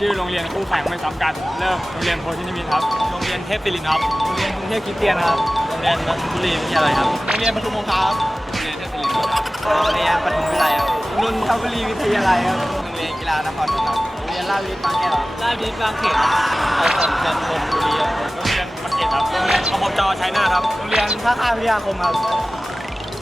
ชื่อโรงเรียนคู่แข่งไม่ซ้ำกันเริ่มโรงเรียนโพธินิมิตรครับโรงเรียนเทพศิรินทร์ครับโรงเรียนกรุงเทพคริสเตียนครับโรงเรียนนนทบุรีวิทยาลัยครับโรงเรียนปทุมวงคาครับโรงเรียนเทพศิรินทร์ครับโรงเรียนปทุมวิทยาลัยครับนนทบุรีวิทยาลัยครับโรงเรียนกีฬานครปฐมครับโรงเรียนราชวิทย์บางแก้วราชวิทย์บางเขตครับโรงเรียนนนทบุรีครับโรงเรียนมันเกตครับโรงเรียนอบจชัยนาทครับโรงเรียนท่าข้ามวิทยาคมครับ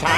ช้า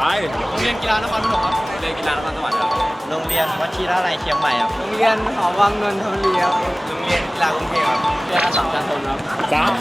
ไปโรงเรียนกีฬานครปฐมครับโรงเรียนกีฬานครสวรรค์ครับ โรงเรียนวชิรลัยเชียงใหม่ครับโรงเรียนหอวังนนทบุรีครับโรงเรียนกีฬากรุงเทพครับโรงเรียนอัสสัมชัญธนครับสาม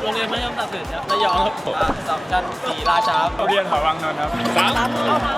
โรงเรียนมัธยมศึกษาระยองครับอัสสัมชัญศรีราชาโรงเรียนหอวังนนท์ครับสาม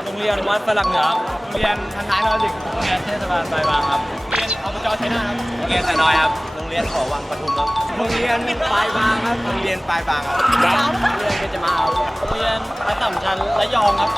โรงเรียนวัดฝรั่งเหนือครับโรงเรียนพันท้ายนรสิงห์โรงเรียนเทศบาลปลายบางครับโรงเรียนอบจชัยนาทครับโรงเรียนสายน้อยครับโรงเรียนหอวังปทุมครับโรงเรียนปลายบางครับโรงเรียนปลายบางครับสามโรงเรียนเบญจมาศครับโรงเรียนอัสสัมชัญระยองครับ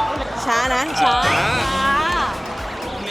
ช้านะช้าโรงเรี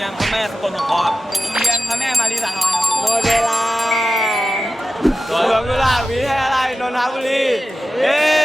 ยนพระแม่สกลนครโรงเรียนพระแม่มารีสาทรครับหมดเวลาสวนกุหลาบวิทยาลัยนนทบุรี เย้